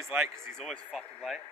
Troy's late because he's always fucking late.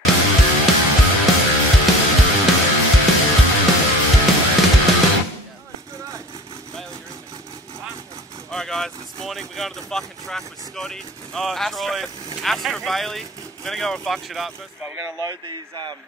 Alright guys, this morning we're going to the fucking track with Scotty, oh, Troy, Astra Bailey. We're gonna go and fuck shit up. First all, we're gonna load these um,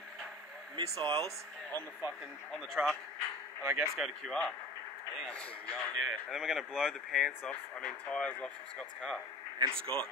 missiles on the fucking on the truck and I guess go to QR. I think that's where we're going. Yeah, and then we're gonna blow the pants off, I mean tyres off of Scott's car. And Scott.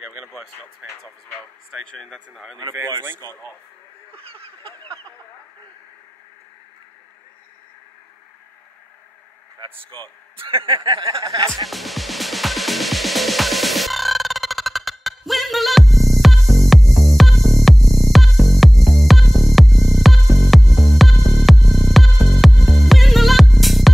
Yeah, we're gonna blow Scott's pants off as well. Stay tuned, that's in the I'm gonna blow link. Scott off. That's Scott.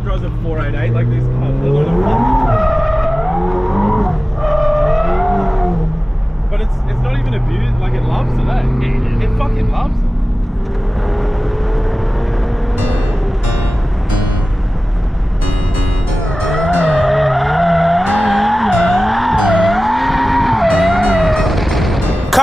even drives a 488 like these cars. They're not a. But it's it's not even abused. Like it loves it, eh? It fucking loves it.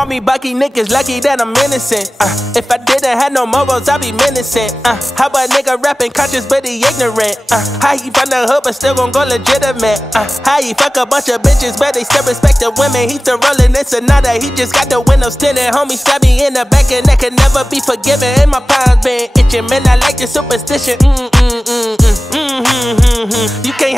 Call me Bucky, niggas lucky that I'm innocent. Uh, if I didn't have no morals, I'd be menacing. Uh, how a nigga rapping conscious but he ignorant? Uh, how he from the hood but still gon' go legitimate? Uh, how he fuck a bunch of bitches but they still respect the women? He still rolling this Sonata, he just got the windows tinted. Homie stabbed me in the back and that can never be forgiven. And my palms been itching, man. I like your superstition. Mm mm mm mm mm mm mm mm. You can't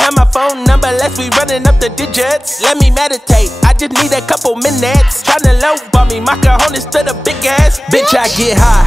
have my phone number unless we running up the digits. Let me meditate. I just need a couple minutes. Tryna low by me, my cojones to the big ass. Bitch, I get high.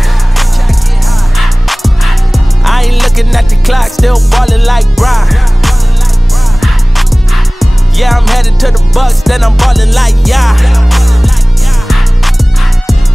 I ain't looking at the clock, still ballin' like Brian. Yeah, I'm headed to the Bucks, then I'm ballin' like yeah.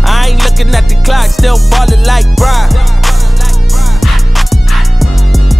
I ain't looking at the clock, still ballin' like Brian.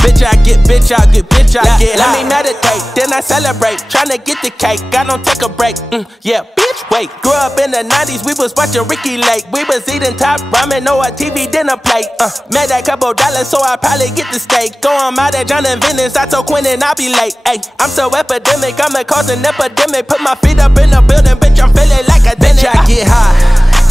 Bitch, I get, bitch, I get, bitch, I get. Let me meditate, then I celebrate. Tryna get the cake, I don't take a break. Mm, yeah, bitch, wait. Grew up in the 90s, we was watching Ricky Lake. We was eating top ramen, no a TV dinner plate. Uh, made that couple dollars, so I probably get the steak. Go on out at John and Venice, I told Quentin I'll be late. Ay, I'm so epidemic, I'ma cause an epidemic. Put my feet up in the building, bitch, I'm feeling like a bitch, I get high.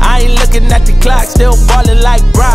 I ain't looking at the clock, still ballin' like Brian.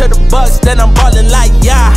To the Bucks, then I'm ballin' like yeah.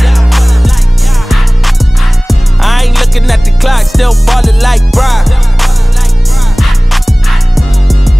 I ain't looking looking at the clock, still ballin' like Brian.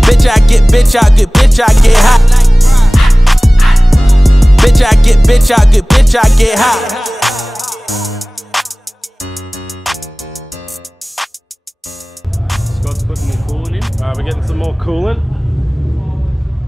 Bitch, I get, bitch, I get, bitch, I get hot. Bitch, I get, bitch, I get, bitch, I get hot. Scott's putting more coolant in. Alright, we're getting some more coolant.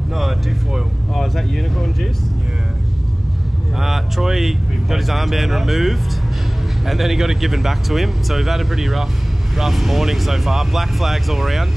No, diff oil. Oh, is that unicorn juice? Uh, Troy got his armband removed and then he got it given back to him. So we've had a pretty rough, rough morning so far. Black flags all around.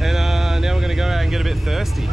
And uh, now we're gonna go out and get a bit thirsty.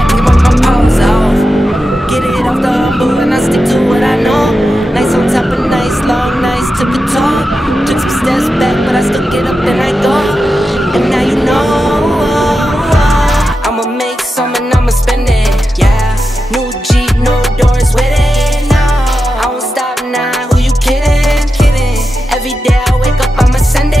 Wake up, I'ma send it.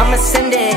I'ma send it.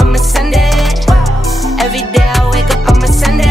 I'ma send it. Every day I wake up, I'ma send it.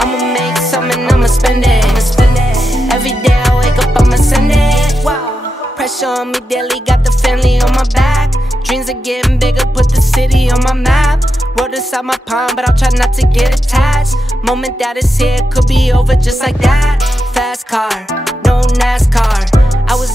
I'ma make some and I'ma spend it. Every day I wake up, I'ma send it. Pressure on me daily, got the family on my back. Dreams are getting bigger, put the city on my map. Wrote inside my palm, but I'll try not to get attached. Moment that is here could be over just like that. Fast car,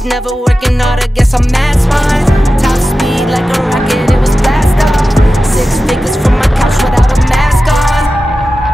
never working hard, I guess I'm mad smart. Top speed like a rocket, it was blast off. Six figures from my couch without a mask on.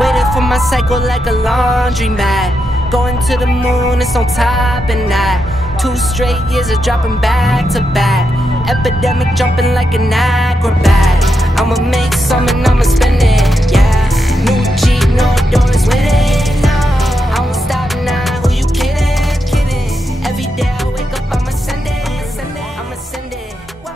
Waited for my cycle like a laundry mat. Going to the moon, it's on top and that. Two straight years of dropping back to back. Epidemic jumping like an acrobat. I'ma make some and I'ma spend it,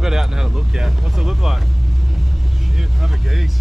haven't got out and had a look yet. What's it look like? Shit, have a geese.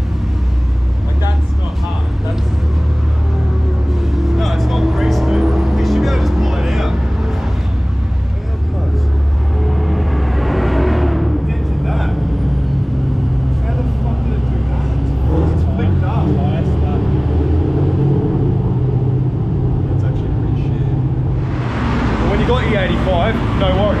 85, no worries.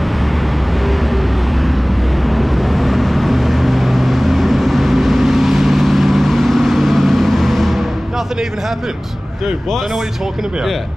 Nothing even happened. Dude, what? Don't know what you're talking about. Yeah.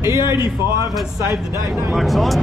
E85 has saved the day. Mike's on.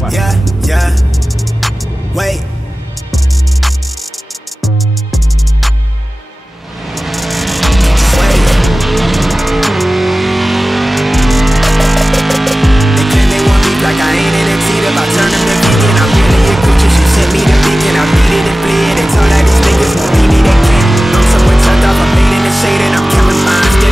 Wow. Yeah, yeah. Wait.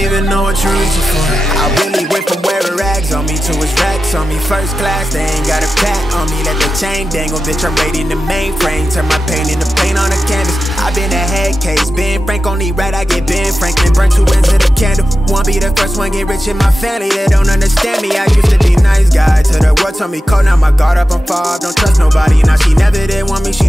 Even know what you're reaching for. I really went from wearing rags on me to his racks on me. First class, they ain't got a pat on me. Let the chain dangle, bitch. I'm raiding the mainframe. Turn my pain into paint on the canvas. i been a head case. Ben Frank only right, I get Ben Franklin. Burn two ends of the candle. Wanna be the first one, get rich in my family. They don't understand me. I used to be nice guy. To the world told me cold, now my guard up, I'm far. Don't trust nobody. Now she never did want me, she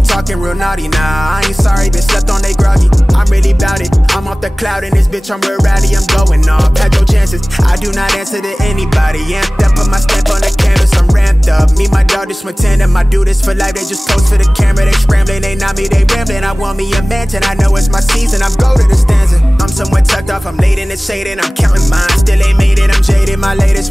talking real naughty. Nah, I ain't sorry, bitch. Slept on they groggy. I'm really bout it. Off the cloud in this bitch, I'm real rally. I'm going off. Had no chances. I do not answer to anybody. Amped up, put my stamp on the canvas. I'm ramped up. Me, my dog, just went tandem. I do this for life. They just post for the camera. They scrambling, they not me, they rambling. I want me a mansion. I know it's my season. I'm go to the stanza. Somewhere tucked off. I'm late in the shade and I'm counting mine. Still ain't made it. I'm jaded. My latest,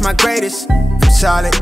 my greatest. I'm solid.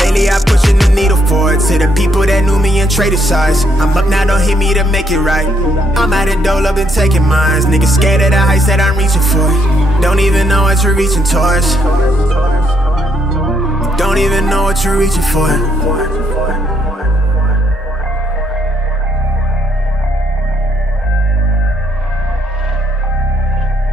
Lately, I'm pushing the needle forward to the people that knew me and traded sides. I'm up now, don't hit me to make it right. I'm at a dole, I've been taking mines. Niggas scared of the heights that I'm reaching for. Don't even know what you're reaching towards. Don't even know what you're reaching for.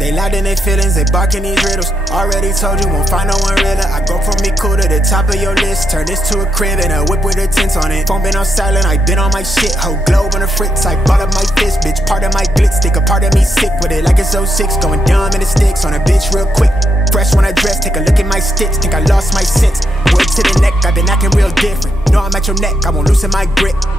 They in their feelings, they barking these riddles. Already told you, won't find no one realer. I go from me cool to the top of your list. Turn this to a crib and a whip with a tent on it. Phone been on silent, I been on my shit. Whole globe on the fritz, I bought up my fist, bitch. Part of my glitz, stick a part of me sick with it like it's 06. Going dumb in the sticks on a bitch real quick. Fresh when I dress, take a look at my sticks. Think I lost my sense. Word to the neck, I've been acting real different. Know I'm at your neck, I won't loosen my grip.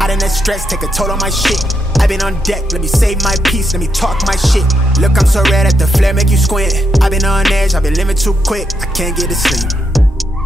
Out in that stress, take a toll on my shit. I've been on deck, let me save my peace, let me talk my shit. Look, I'm so red at the flare, make you squint. I've been on edge, I've been living too quick, I can't get to sleep.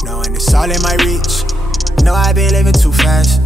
Knowing it's all in my reach. Know I've been living too fast.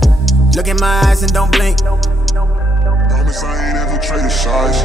Look in my eyes and don't blink. Promise I ain't ever traded sides.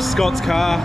Scott's car.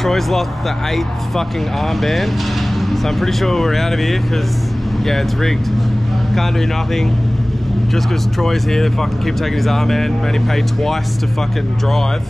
Troy's lost the eighth fucking armband. So I'm pretty sure we're out of here because, yeah, it's rigged. Can't do nothing. Just because Troy's here, fucking keep taking his armband. Made him pay twice to fucking drive.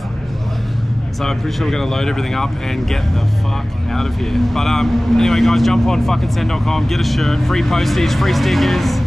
So I'm pretty sure we're gonna load everything up and get the fuck out of here. But um, anyway, guys, jump on fucking send.com, get a shirt, free postage, free stickers,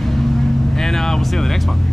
and uh, we'll see you on the next one.